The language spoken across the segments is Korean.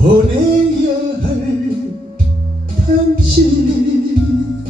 보내야 할 당신.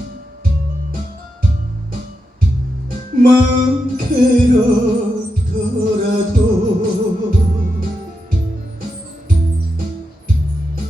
망괴롭더라도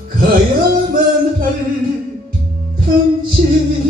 가야만 할 당신.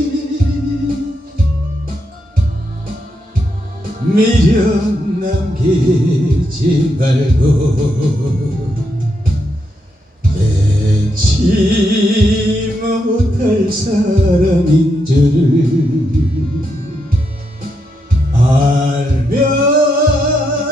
미련 남기지 말고 못할 사람인 줄을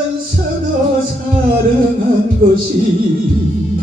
알면서도 사랑한 것이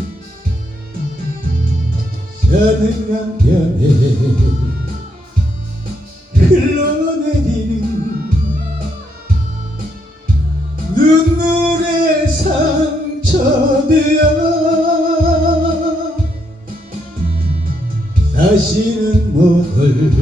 자능한 편에 흘러내리는 눈물의 상처되어 다시는 못올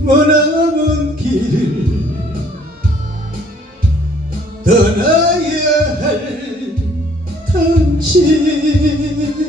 머나먼 길을 떠나야 할 당신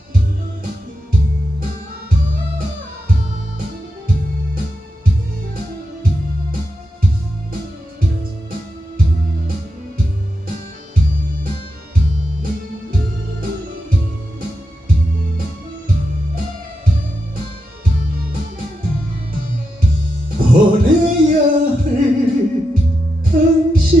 당신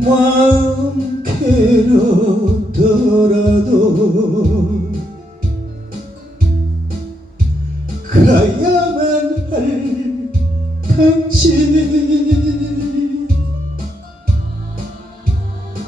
마음 괴롭더라도 가야만 할 당신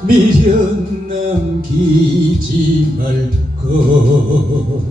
미련 남기지 말고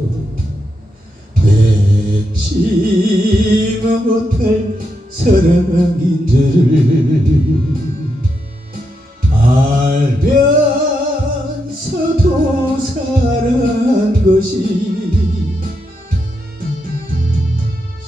맺지 못할 사랑인 줄을 알면서도 사랑한 것이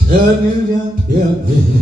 싸늘한 뺨에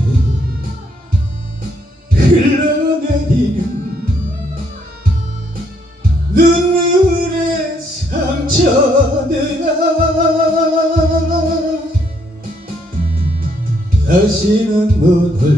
다시는 못올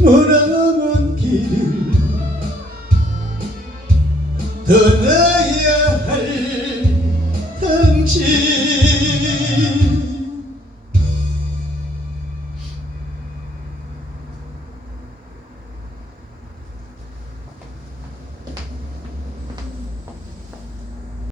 머나먼 길을 떠나